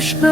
కృష్ణ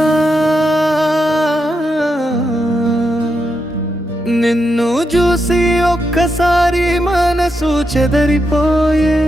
నిన్ను చూసి ఒక్కసారి మనసు చెదరిపోయే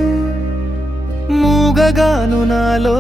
మూగగాను నాలో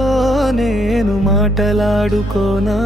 నేను మాటలాడుకోనా?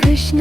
కృష్ణ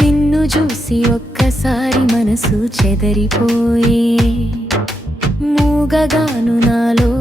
నిన్ను చూసి ఒక్కసారి మనసు చెదరిపోయే మూగగాను నాలో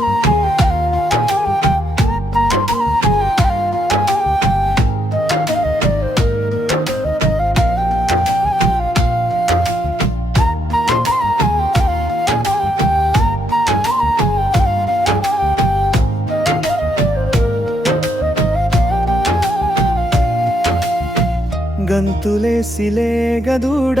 గంతులేసిలే గదూడ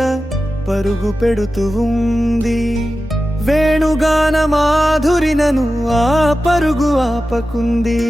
పరుగు పెడుతూ ఉంది. వేణుగాన మాధురినను ఆ పరుగు ఆపకుంది.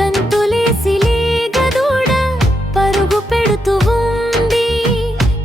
గంతులేసి లేగదూడ పరుగు పెడుతూ ఉంది.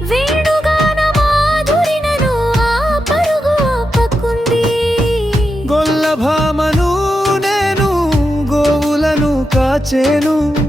వేణుగాన మాధురినను ఆ పరుగు ఆపకుంది. గొల్ల భామను నేను గోవులను కాచేను.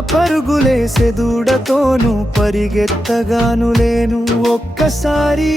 పరుగులేసే దూడతోను పరిగెత్తగాను లేను ఒక్కసారి.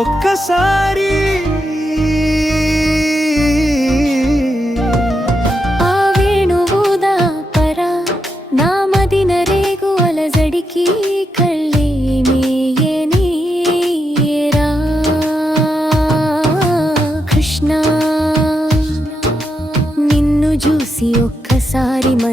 ఒక్కసారి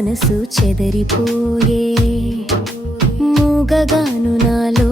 మనసు చెదరిపోయే. మూగగాను నాలో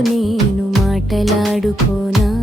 నేను మాటలాడుకోనా?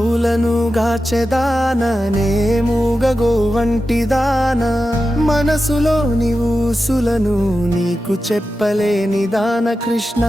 గోవులను గాచెదాననే మూగగో వంటిదాన మనసులోని ఊసులను నీకు చెప్పలేని దాన కృష్ణ.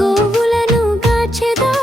గోవులను గాచెదా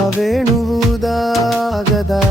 అవేణువుదా గదా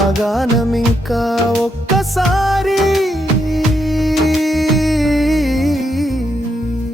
అగానమింకా ఒక్కసారి.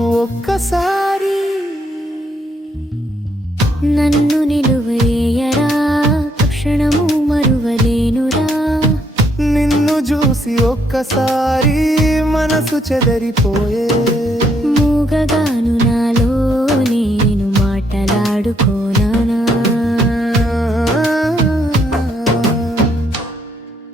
ఒక్కసారి. నన్ను నిలువయ్యరా క్షణము మరువలేనురా. నిన్ను చూసి ఒక్కసారి మనసు చెదరిపోయే.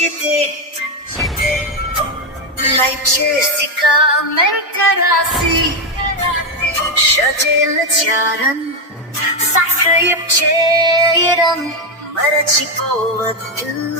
مرشده لایچه سیکا من تراسی شجل چارن سکریب چیرم مرچی پوودن